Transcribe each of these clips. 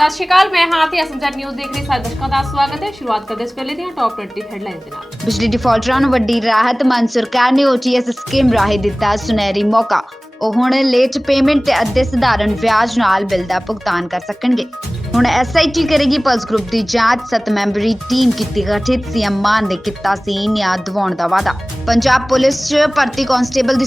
ਸਤਿ ਸ਼੍ਰੀ ਅਕਾਲ, ਮੈਂ ਹਾਂ ਤੇ ਐਸਐਮਜ਼ੈਡ ਨਿਊਜ਼ ਦੇਖ ਰਹੇ ਸਾਰੇ ਦਰਸ਼ਕਾਂ ਦਾ ਸਵਾਗਤ ਹੈ। ਸ਼ੁਰੂਆਤ ਕਰਦੇ ਇਸ ਵੇਲੇ ਦੀਆਂ ਟੌਪ 20 ਹੈਡਲਾਈਨਸ ਦੇ ਨਾਲ। ਬਿਜਲੀ ਡਿਫਾਲਟਰਾਂ ਨੂੰ ਵੱਡੀ ਰਾਹਤ ਮਾਨ ਸਰਕਾਰ ਨੇ ਓਟੀਐਸ ਸਕੀਮ ਰਾਹੀਂ ਦਿੱਤਾ ਸੁਨਹਿਰੀ ਮੌਕਾ। ਉਹ ਹੁਣ ਲੇਟ ਪੇਮੈਂਟ ਤੇ ਅੱਧੇ ਸਧਾਰਨ ਵਿਆਜ ਨਾਲ ਬਿੱਲ ਦਾ ਭੁਗਤਾਨ ਕਰ ਸਕਣਗੇ। ਹੁਣ ਐਸਆਈਟੀ ਕਰੇਗੀ ਪਲਸ ਗਰੁੱਪ ਦੀ ਜਾਂਚ। ਸੱਤ ਮੈਂਬਰੀ ਟੀਮ ਕੀਤੀ ਗਠਿਤ। ਸੀਐਮ ਮਾਨ ਨੇ ਕੀਤਾ ਸੀ ਨਿਆਂ ਦਿਵਾਉਣ ਦਾ ਵਾਅਦਾ। ਪੰਜਾਬ ਪੁਲਿਸ 'ਚ ਭਰਤੀ ਕਾਂਸਟੇਬਲ ਦੀ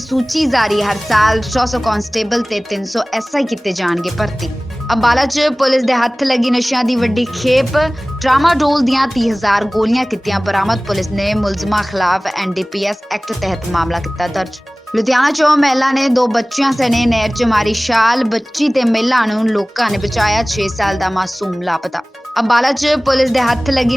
ਸੂਚੀ ਜਾਰੀ। ਹਰ ਸਾਲ 600 ਕਾਂਸਟੇਬਲ ਤੇ 300 ਐਸਆਈ ਕੀਤੇ ਜਾਣਗੇ ਭਰਤੀ। ਅੰਬਾਲਾ 'ਚ ਪੁਲਿਸ ਦੇ ਹੱਥ ਲੱਗੀ ਨਸ਼ਿਆਂ ਦੀ ਵੱਡੀ ਖੇਪ। ਟਰਾਮਾਡੋਲ ਦੀਆਂ 30000 ਗੋਲੀਆਂ ਕੀਤੀਆਂ ਬਰਾਮਦ। ਪੁਲਿਸ ਨੇ ਮੁਲਜ਼ਮਾਂ ਖਿਲਾਫ ਐਨਡੀਪੀਐਸ ਐਕਟ ਤਹਿਤ ਮਾਮਲਾ ਕੀਤਾ ਦਰਜ। ਲੁਧਿਆਣਾ 'ਚੋਂ ਮਹਿਲਾ ਨੇ ਦੋ ਬੱਚਿਆਂ ਸਣੇ ਨਹਿਰ 'ਚ ਮਾਰੀ ਛਾਲ। ਬੱਚੀ ਤੇ ਮਹਿਲਾ ਨੂੰ ਲੋਕਾਂ ਨੇ ਬਚਾਇਆ 6 ਸਾਲ ਦਾ ਮਾਸੂਮ ਲਾਪਤਾ। ਅੰਬਾਲਾ 'ਚ ਪੁਲਿਸ ਦੇ ਹੱਥ ਲੱਗੀ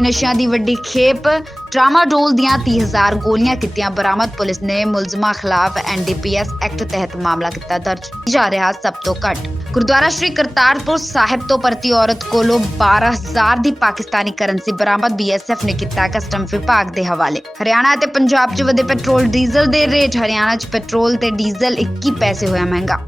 ਨਸ਼ਿਆਂ ਦੀ ਵੱਡੀ ਖੇਪ। ਟਰਾਮਾਡੋਲ ਦੀਆਂ 30000 ਗੋਲੀਆਂ ਕੀਤੀਆਂ ਬਰਾਮਦ। ਪੁਲਿਸ ਨੇ ਮੁਲਜ਼ਮਾਂ ਖਿਲਾਫ ਐਨਡੀਪੀਐਸ ਐਕਟ ਤਹਿਤ ਮਾਮਲਾ ਕੀਤਾ ਦਰਜ। ਜਾ ਰਿਹਾ ਸਭ ਤੋਂ ਘੱਟ। ਗੁਰਦੁਆਰਾ ਸ਼੍ਰੀ ਕਰਤਾਰਪੁਰ ਸਾਹਿਬ ਤੋਂ ਪਰਤੀ ਔਰਤ ਕੋਲੋਂ 12000 ਦੀ ਪਾਕਿਸਤਾਨੀ ਕਰੰਸੀ ਬਰਾਮਦ ਬੀਐਸਐਫ ਨੇ ਕੀਤਾ ਕਸਟਮ ਵਿਭਾਗ ਦੇ ਹਵਾਲੇ। ਹਰਿਆਣਾ ਅਤੇ ਪੰਜਾਬ 'ਚ ਵਧੇ ਪੈਟਰੋਲ ਡੀਜ਼ਲ ਦੇ ਰੇਟ, ਹਰਿਆਣਾ 'ਚ ਪੈਟਰੋਲ ਤੇ ਡੀਜ਼ਲ 21 ਪੈਸੇ ਹੋਇਆ ਮਹਿੰਗਾ।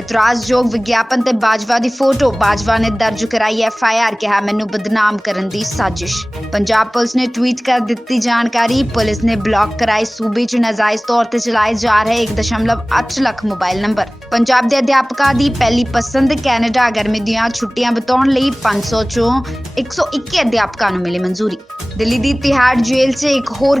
ਇਤਰਾਜ਼ਯੋਗ ਵਿਗਿਆਪਨ ਤੇ ਬਾਜਵਾ ਦੀ ਫੋਟੋ, ਬਾਜਵਾ ਨੇ ਦਰਜ ਕਰਾਈ ਐਫਆਈਆਰ ਕਿਹਾ, ਮੈਨੂੰ ਬਦਨਾਮ ਕਰਨ ਦੀ ਸਾਜ਼ਿਸ਼। ਪੰਜਾਬ ਪੁਲਿਸ ਨੇ ਟਵੀਟ ਕਰ ਦਿੱਤੀ ਜਾਣਕਾਰੀ। ਪੁਲਿਸ ਨੇ ਬਲੌਕ ਕਰਾਏ ਸੂਬੇ 'ਚ ਨਾਜਾਇਜ਼ ਤੌਰ ਤੇ ਚਲਾਏ ਜਾ ਰਹੇ 1.8 ਲੱਖ ਮੋਬਾਈਲ ਨੰਬਰ। ਪੰਜਾਬ ਦੇ ਅਧਿਆਪਕਾਂ ਦੀ ਪਹਿਲੀ ਪਸੰਦ ਕੈਨੇਡਾ ਗਰਮੀ ਦੀਆਂ ਛੁੱਟੀਆਂ ਬਿਤਾਉਣ ਲਈ 500 ਚੋਂ 121 ਅਧਿਆਪਕਾਂ ਨੂੰ ਮਿਲੀ ਮਨਜ਼ੂਰੀ। ਦਿੱਲੀ ਦੀ ਤਿਹਾੜ ਜੇਲ੍ਹ 'ਚ ਇੱਕ ਹੋਰ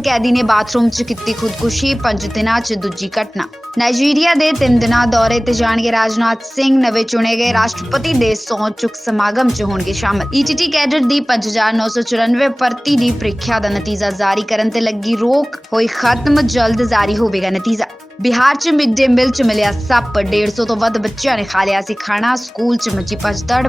ਕੈਦੀ ਨੇ ਬਾਥਰੂਮ 'ਚ ਕੀਤੀ ਖੁਦਕੁਸ਼ੀ। ਪੰਜ ਦਿਨਾਂ 'ਚ ਦੂਜੀ ਘਟਨਾ। ਨਾਈਜੀਰੀਆ ਦੇ ਤਿੰਨ ਦਿਨਾਂ ਦੌਰੇ ਤੇ ਜਾਣਗੇ ਰਾਜਨਾਥ ਸਿੰਘ। ਨਵੇਂ ਚੁਣੇ ਗਏ ਰਾਸ਼ਟਰਪਤੀ ਦੇ ਸਹੁੰ ਚੁੱਕ ਸਮਾਗਮ 'ਚ ਹੋਣਗੇ ਸ਼ਾਮਲ। ਈਟੀਟੀ ਕੈਡਰ ਦੀ 5994 ਭਰਤੀ ਦੀ ਪ੍ਰੀਖਿਆ ਦਾ ਨਤੀਜਾ ਜਾਰੀ ਕਰਨ ਤੇ ਲੱਗੀ ਰੋਕ। ਹੋਈ ਖਤਮ, ਜਲਦ ਜਾਰੀ ਹੋਵੇਗਾ ਨਤੀਜਾ। ਬਿਹਾਰ 'ਚ ਮਿਡ ਡੇ ਮਿਲ 'ਚ ਮਿਲਿਆ ਸੱਪ। 150 ਤੋਂ ਵੱਧ ਬੱਚਿਆਂ ਨੇ ਖਾ ਲਿਆ ਸੀ ਖਾਣਾ। ਸਕੂਲ 'ਚ ਮੱਚੀ ਭਜਦੜ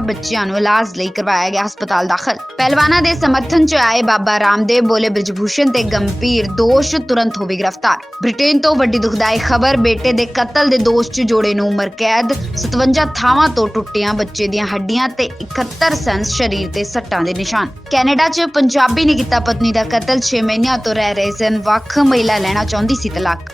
ਬੱਚਿਆਂ ਨੂੰ ਇਲਾਜ ਲਈ ਕਰਵਾਇਆ ਗਿਆ ਹਸਪਤਾਲ ਦਾਖਲ। ਪਹਿਲਵਾਨਾਂ ਦੇ ਸਮਰਥਨ 'ਚ ਆਏ ਬਾਬਾ ਰਾਮਦੇਵ ਬੋਲੇ ਬ੍ਰਿਜਭੂਸ਼ਣ ਤੇ ਗੰਭੀਰ ਦੋਸ਼ ਤੁਰੰਤ ਹੋਵੇ ਗ੍ਰਿਫਤਾਰ। ਬ੍ਰਿਟੇਨ ਤੋਂ ਵੱਡੀ ਦੁਖਦਾਈ ਖਬਰ, ਬੇਟੇ ਦੇ ਕਤਲ ਦੇ ਦੋਸ਼ 'ਚ ਜੋੜੇ ਨੂੰ ਉਮਰ ਕੈਦ। 57 ਥਾਵਾਂ ਤੋਂ ਟੁੱਟੀਆਂ ਬੱਚੇ ਦੀਆਂ ਹੱਡੀਆਂ ਤੇ 71 ਸੈਂਸ ਸਰੀਰ ਤੇ ਸੱਟਾਂ ਦੇ ਨਿਸ਼ਾਨ। ਕੈਨੇਡਾ 'ਚ ਪੰਜਾਬੀ ਨੇ ਕੀਤਾ ਪਤਨੀ ਦਾ ਕਤਲ 6 ਮਹੀਨਿਆਂ ਤੋਂ ਰਹਿ ਰਹੇ ਸਨ। ਵੱਖ ਮਹਿਲਾ ਲੈਣਾ ਚਾਹੁੰਦੀ ਸੀ ਤਲਾਕ।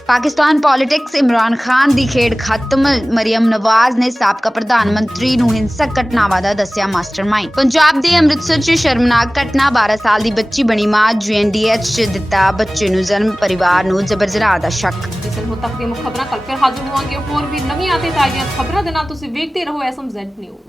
ਪਾਕਿਸਤਾਨ ਪੋਲਿਟਿਕਸ ਇਮਰਾਨ ਖਾਨ ਦੀ ਖੇਡ ਖਤਮ, ਮਰੀਮ ਨਵਾਜ਼ ਨੇ ਸਾਬਕਾ ਪ੍ਰਧਾਨ ਮੰਤਰੀ ਨੂੰ ਹਿੰਸਕ ਘਟਨਾਵਾਂ ਦਾ ਦੱਸਿਆ ਮਾਸਟਰਮਾਈਂਡ ਪੰਜਾਬ ਦੇ ਅੰਮ੍ਰਿਤਸਰ 'ਚ ਸ਼ਰਮਨਾਕ ਘਟਨਾ 12 ਸਾਲ ਦੀ ਬੱਚੀ ਬਣੀ ਮਾਂ ਜੀਐਨਡੀਐਚ 'ਚ ਦਿੱਤਾ ਬੱਚੇ ਨੂੰ ਜਨਮ ਪਰਿਵਾਰ ਨੂੰ ਜ਼ਬਰ ਜਨਾਹ ਦਾ ਸ਼ੱਕ। ਇਸ ਨੂੰ ਤੱਕ ਦੀਆਂ ਖਬਰਾਂ ਕੱਲ ਫਿਰ ਹਾਜ਼ਰ ਹੋਵਾਂਗੇ। ਹੋਰ ਵੀ ਨਵੀਆਂ ਤੇ ਤਾਜ਼ੀਆਂ ਖਬਰਾਂ ਦੇ ਨਾਲ ਤੁਸੀਂ ਵੇਖਦੇ ਰਹੋ ਐਸਐਮਜ਼ੈਡ ਨਿਊਜ਼।